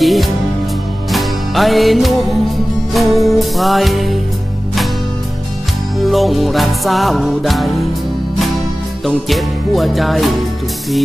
จริงไอ้นุ่มผู้ภัยลงรักสาวใด ต้องเจ็บหัวใจทุกที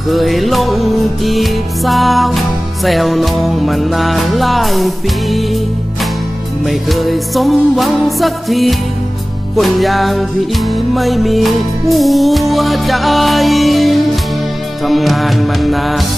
เคยลงจีบสาวแซวน้องมานานหลายปี ไม่เคยสมหวังสักทีคนอย่างพี่ไม่มีหัวใจ ทำงานมานาน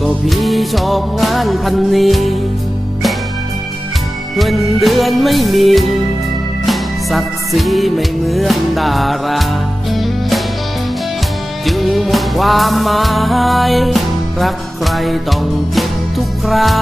ก็พี่ชอบงานพันนี้เงินเดือนไม่มี ศักดิ์ศรีไม่เหมือนดารา จึงหมดความหมาย รักใครต้องเจ็บทุกครา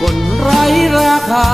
คนไร้ราคา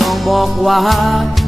น้องบอกว่า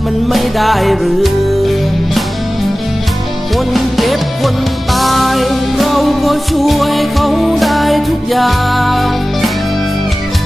มันไม่ได้เรื่อคนเจ็บคน ยา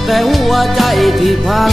แต่หัวใจที่พัง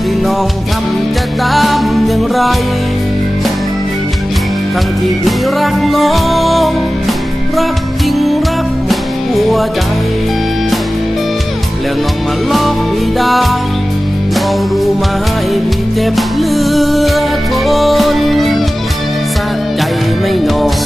ที่น้องทำจะตามอย่างไร ทั้งที่พี่รักน้อง รักจริงรักหมดหัวใจ แล้วน้องมาลอกพี่ได้น้องรู้ไหมพี่เจ็บเลือทนสะใจไม่นอน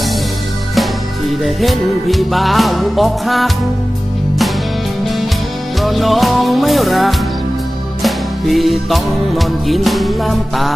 ที่ได้เห็นพี่บ่าวออกหัก เพราะน้องไม่รัก พี่ต้องนอนกินน้ำตา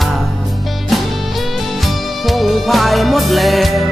คงพายหมดแล้ว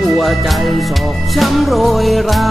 หัวใจชอกช้ำโรยรา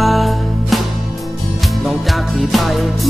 น้องจากพี่ไป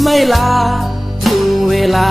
ไม่ลา ถึงเวลา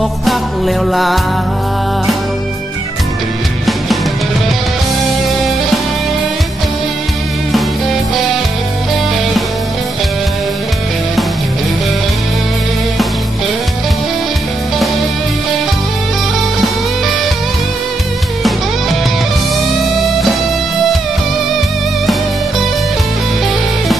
ออกพักแล้วลา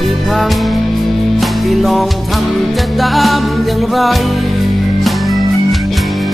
ที่พัง ที่น้องทำจะดามอย่างไร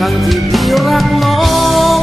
ทั้งที่พี่รักน้อง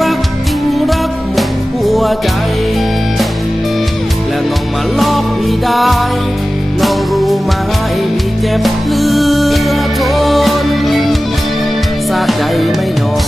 รักจริงรักหมดหัวใจ และน้องมาลอกพี่ได้ น้องรู้ไหมพี่เจ็บเหลือทนสะใจไม่นอน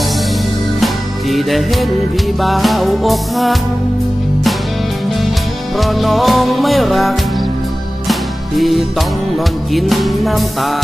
ที่ได้เห็นพี่บ่าวอกหัก เพราะน้องไม่รัก ที่ต้องนอนกินน้ำตา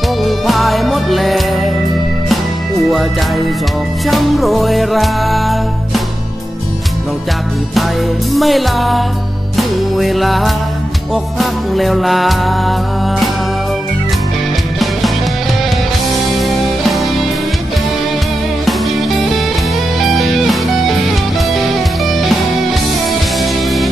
คงพายหมดแรงหัวใจชอกช้ำโรยรา น้องจากพี่ไปไม่ลาถึงเวลาอกหักแล้วลา